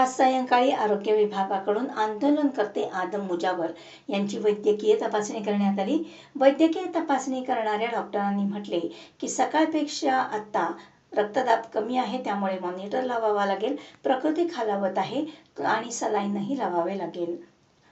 आज सायंकाळी आरोग्य विभागाकडून आंदोलनकर्ते आदम मुजावर. यांची वैद्यकीय तपासणी करण्यात आली. वैद्यकीय तपासणी करणाऱ्या डॉक्टरांनी म्हटले की सकाळपेक्षा आत्ता रक्तदाब कमी आहे त्यामुळे मॉनिटर लावावा लागेल प्रकृती खालावत आहे आणि सलाईनही लावावे लागेल.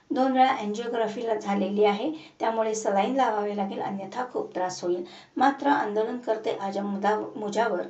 दोन वेळा अँजिओग्राफीला झालेली आहे त्यामुळे सलाईन लावावे लागेल अन्यथा खूप त्रास होईल. मात्र आंदोलनकर्ते आजम मुदा मुजावर.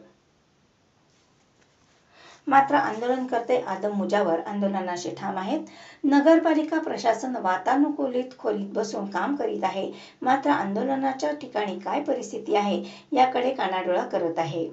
मात्र आंदोलनकर्ते आदम मुजावर आंदोलनाशी ठाम आहेत. नगरपालिका प्रशासन वातानुकूलित खोलीत बसून काम करीत आहे. मात्र आंदोलनाच्या ठिकाणी काय परिस्थिती आहे याकडे कानाडोळा करत आहे.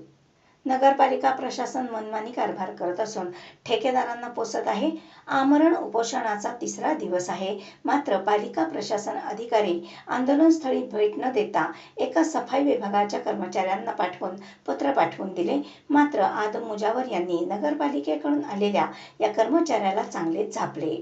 नगरपालिका प्रशासन मनमानी कारभार करत असून ठेकेदारांना पोसत आहे. आमरण उपोषणाचा तिसरा दिवस आहे. मात्र पालिका प्रशासन अधिकारी आंदोलनस्थळी भेट न देता एका सफाई विभागाच्या कर्मचाऱ्यांना पाठवून पत्र पाठवून दिले. मात्र आदम मुजावर यांनी नगरपालिकेकडून आलेल्या या कर्मचाऱ्याला चांगलेच झापले.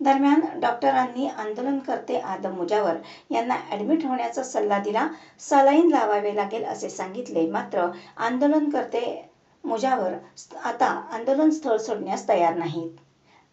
दरम्यान डॉक्टरांनी आंदोलनकर्ते आदम मुजावर यांना ॲडमिट होण्याचा सल्ला दिला. सलाईन लावावे लागेल असे सांगितले. मात्र आंदोलनकर्ते मुजावर आता आंदोलन स्थळ सोडण्यास तयार नाहीत.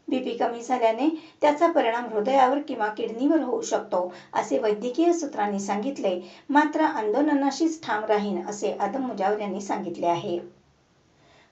बीपी कमी झाल्याने त्याचा परिणाम हृदयावर किंवा किडनीवर होऊ शकतो असे वैद्यकीय सूत्रांनी सांगितले. मात्र आंदोलनाशीच ठाम राहीन असे आदम मुजावर यांनी सांगितले आहे.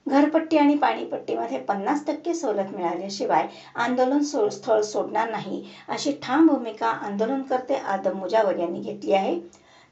घरपट्टी आणि पाणीपट्टीमध्ये पन्नास टक्के सवलत मिळाल्याशिवाय आंदोलन सो स्थळ सोडणार नाही अशी ठाम भूमिका आंदोलनकर्ते आदम मुजावर यांनी घेतली आहे.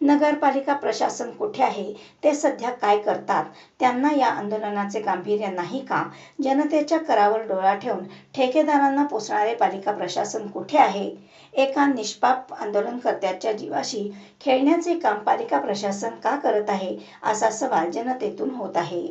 नगरपालिका प्रशासन कुठे आहे ते सध्या काय करतात त्यांना या आंदोलनाचे गांभीर्य नाही का? जनतेच्या करावर डोळा ठेवून ठेकेदारांना पोसणारे पालिका प्रशासन कुठे आहे? एका निष्पाप आंदोलनकर्त्याच्या जीवाशी खेळण्याचे काम पालिका प्रशासन का करत आहे असा सवाल जनतेतून होत आहे.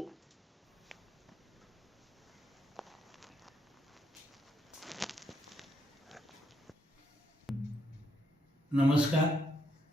नमस्कार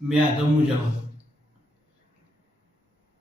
मी आदम मुजावर.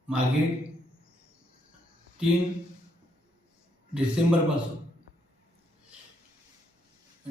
मागील तीन डिसेंबरपासून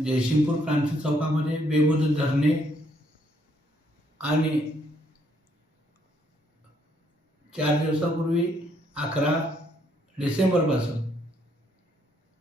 जयसिंगपूर क्रांती चौकामध्ये बेमुदत धरणे आणि चार दिवसापूर्वी अकरा डिसेंबरपासून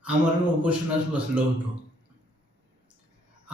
आमरण उपोषणास बसलो होतो.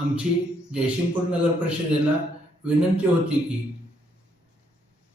आमची जयसिंगपूर नगर परिषदेला विनंती होती की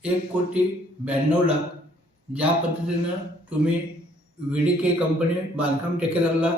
एक कोटी ब्याण्णव लाख ज्या पद्धतीनं तुम्ही व्ही डी के कंपनी बांधकाम ठेकेदाराला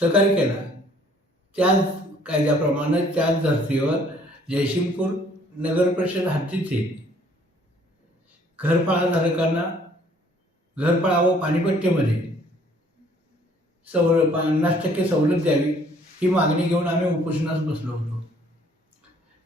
सहकार्य केला त्याच कायद्याप्रमाणे त्याच धर्तीवर जयसिंगपूर नगर परिषद हद्दीचे घरफाळाधारकांना घरफाळा व पाणीपट्टीमध्ये सव पन्नास टक्के सवलत द्यावी. ही मागणी घेऊन आम्ही उपोषणास बसलो होतो.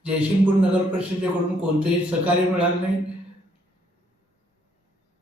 जयसिंगपूर नगर परिषदेकडून कोणतेही सहकार्य मिळालं नाही.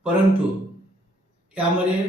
परंतु यामध्ये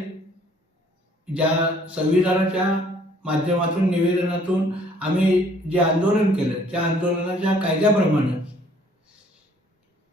ज्या संविधानाच्या माध्यमातून निवेदनातून आम्ही जे आंदोलन केलं त्या आंदोलनाच्या कायद्याप्रमाणे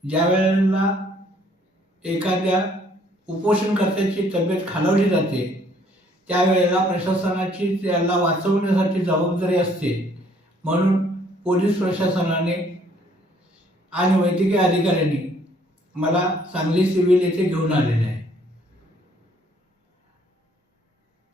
ज्या वेळेला एखाद्या उपोषणकर्त्याची तब्येत खालावली जाते त्यावेळेला प्रशासनाची त्याला वाचवण्यासाठी जबाबदारी असते. म्हणून पोलीस प्रशासनाने आणि वैद्यकीय अधिकाऱ्यांनी मला सांगली सिव्हिल येथे घेऊन आलेले आहे.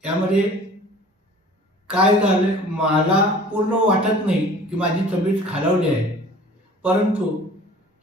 यामध्ये काय झालं मला पूर्ण वाटत नाही की माझी तब्येत खालावली आहे. परंतु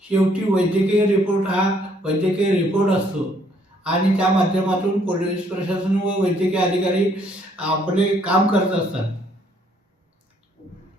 शेवटी वैद्यकीय रिपोर्ट हा वैद्यकीय रिपोर्ट असतो. आणि त्या माध्यमातून पोलीस प्रशासन व वैद्यकीय अधिकारी आपले काम करत असतात.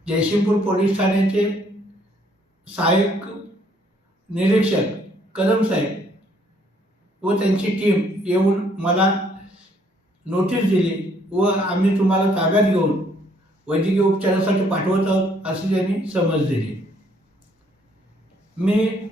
जयसिंगपूर पोलीस ठाण्याचे सहाय्यक निरीक्षक कदम साहेब व त्यांची टीम येऊन मला नोटीस दिली व आम्ही तुम्हाला ताब्यात घेऊन वैद्यकीय उपचारासाठी पाठवत आहोत अशी त्यांनी समज दिली. मी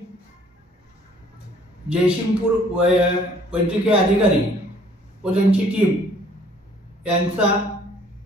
जयसिंगपूर वै वैद्यकीय अधिकारी व त्यांची टीम यांचा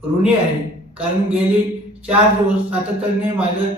ऋणी आहे. कारण गेली चार दिवस सातत्याने माझं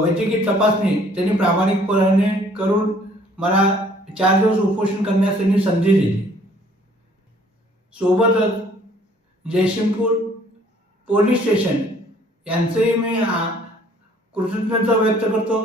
वैद्यकीय तपासणी त्यांनी प्रामाणिकपणे करून मला चार दिवस उपोषण करण्यास त्यांनी संधी दिली. सोबतच जयसिंगपूर पोलीस स्टेशन यांचंही मी कृतज्ञता व्यक्त करतो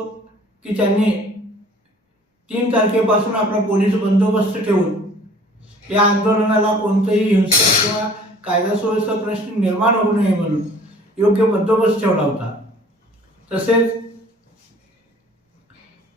की त्यांनी तीन तारखेपासून आपला पोलीस बंदोबस्त ठेवून या आंदोलनाला कोणतंही हिंसक किंवा कायदा सुव्यवस्था प्रश्न निर्माण होऊ नये म्हणून योग्य बंदोबस्त ठेवला होता. तसेच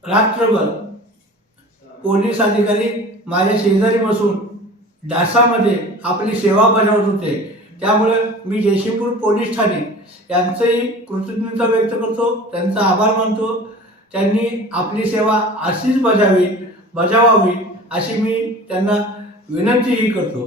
रात्रभर पोलीस अधिकारी माझ्या शेजारी बसून डासामध्ये आपली सेवा बजावत होते. त्यामुळे मी जयसिंगपूर पोलीस ठाणे यांचंही कृतज्ञता व्यक्त करतो त्यांचा आभार मानतो त्यांनी आपली सेवा अशीच बजावी बजावावी अशी मी त्यांना विनंतीही करतो.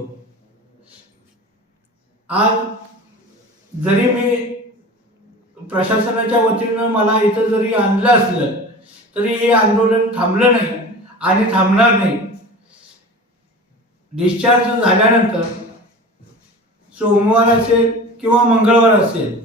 आज जरी मी प्रशासनाच्या वतीनं मला इथं जरी आणलं असलं तरी हे आंदोलन थांबलं नाही आणि थांबणार नाही. डिस्चार्ज झाल्यानंतर सोमवार असेल किंवा मंगळवार असेल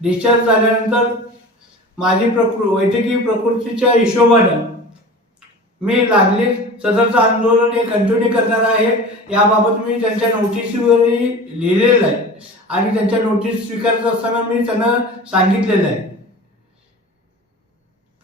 डिस्चार्ज झाल्यानंतर माझी प्रकृ वैद्यकीय प्रकृतीच्या हिशोबानं मी लागली सदरचं आंदोलन हे कंटिन्यू करणार आहे. याबाबत मी त्यांच्या नोटीसवरही लिहिलेलं आहे. आणि त्यांच्या नोटीस स्वीकारत असताना मी त्यांना सांगितलेलं आहे.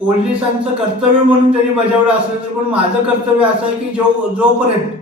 पोलिसांचं कर्तव्य म्हणून त्यांनी बजावलं असलं तर पण माझं कर्तव्य असं आहे की जो जोपर्यंत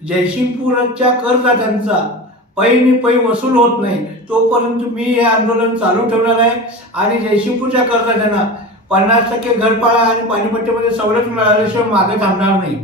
जयसिंगपूरच्या करदात्यांचा पैनी पै वसूल होत नाही. तोपर्यंत मी हे आंदोलन चालू ठेवणार आहे आणि जयसिंगपूरच्या कर्जदारांना पन्नास टक्के घरपाळा आणि पाणीपट्टीमध्ये सवलत मिळाल्याशिवाय मागे थांबणार नाही.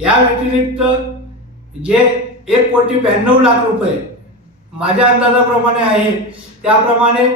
या व्यतिरिक्त जे एक कोटी ब्याण्णव लाख रुपये माझ्या अंदाजाप्रमाणे आहे त्याप्रमाणे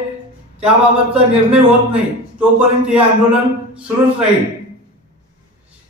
त्याबाबतचा निर्णय होत नाही तोपर्यंत हे आंदोलन सुरूच राहील.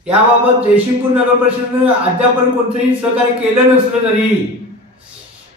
याबाबत जयसिंगपूर नगर परिषदेने अद्यापर्यंत कोणतंही सहकार्य केलं नसलं तरी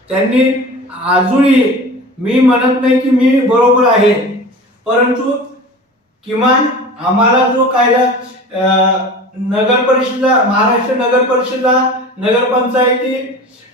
त्यांनी अजूनही मी म्हणत नाही की मी बरोबर आहे परंतु किमान आम्हाला जो कायदा नगर परिषदा महाराष्ट्र नगर परिषदा नगरपंचायती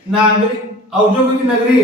नागरी औद्योगिक नगरी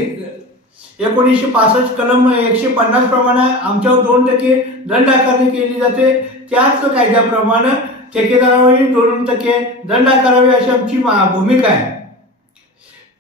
एकोणीसशे पासष्ट कलम एकशे पन्नास प्रमाणे आमच्यावर दोन टक्के दंड आकारणी केली जाते. त्याच कायद्याप्रमाणे ठेकेदारावरही दोन टक्के दंड आकारावे अशी आमची भूमिका आहे.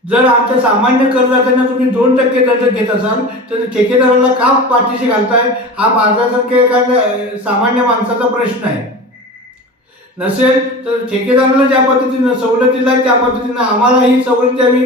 जर आमच्या सामान्य करदात्यांना तुम्ही दोन टक्के दंड घेत असाल तर ठेकेदाराला का पाठीशी घालताय? हा माझ्यासारख्या एखाद्या सामान्य माणसाचा प्रश्न आहे. नसेल तर ठेकेदाराला ज्या पद्धतीनं सवलत दिला त्या पद्धतीनं आम्हालाही सवलत द्यावी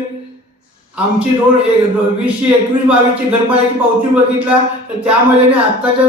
आमची दोन एक वीसशे एकवीस बावीसची घरपाळ्याची पावती बघितला तर त्यामध्ये आत्ताच्या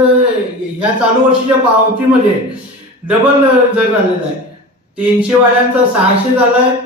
ह्या चालू वर्षीच्या पावतीमध्ये डबल जर झालेला आहे. तीनशे वाल्यांचा सहाशे झाला आहे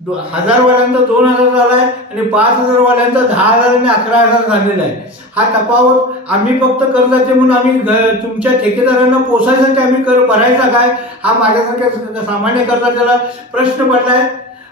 दो हजार वाल्यांचा दोन हजार झालाय आणि पाच हजार वाल्यांचा दहा हजार आणि अकरा हजार झालेला आहे. हा तफावत आम्ही फक्त कर्जाचे म्हणून आम्ही घ- तुमच्या ठेकेदारांना पोसायसाठी आम्ही कर भरायचा काय हा माझ्यासारख्या सामान्य करदात्याला प्रश्न पडलाय.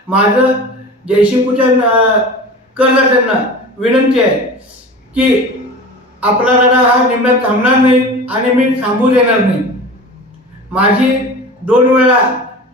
माझं जयशिंपूच्या कर्जाच्यांना विनंती आहे की आपला लढा हा निम्यात थांबणार नाही आणि मी थांबू देणार नाही. माझी दोन वेळा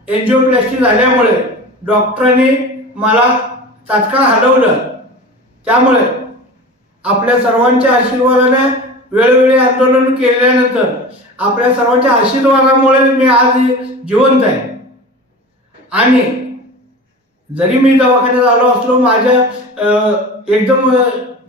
एन्जिओप्लास्टी झाल्यामुळे डॉक्टरांनी मला तात्काळ हलवलं. त्यामुळे आपल्या सर्वांच्या आशीर्वादाने वेळोवेळी आंदोलन केल्यानंतर आपल्या सर्वांच्या आशीर्वादामुळे मी आज जिवंत आहे. आणि जरी मी दवाखान्यात आलो असलो माझ्या एकदम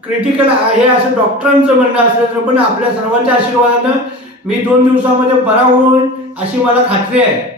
क्रिटिकल आहे असं डॉक्टरांचं म्हणणं असलं तर पण आपल्या सर्वांच्या आशीर्वादानं मी दोन दिवसामध्ये बरा होईल अशी मला खात्री आहे.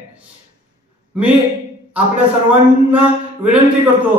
मी आपल्या सर्वांना विनंती करतो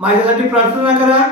माझ्यासाठी प्रार्थना करा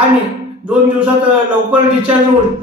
आणि दोन दिवसात लवकर डिस्चार्ज होऊन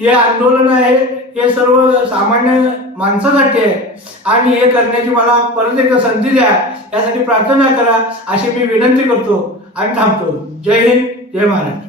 हे आंदोलन आहे हे सर्व सामान्य माणसासाठी आहे आणि हे करण्याची मला परत एकदा संधी द्या यासाठी प्रार्थना करा अशी मी विनंती करतो आणि थांबतो. जय हिंद जय महाराष्ट्र.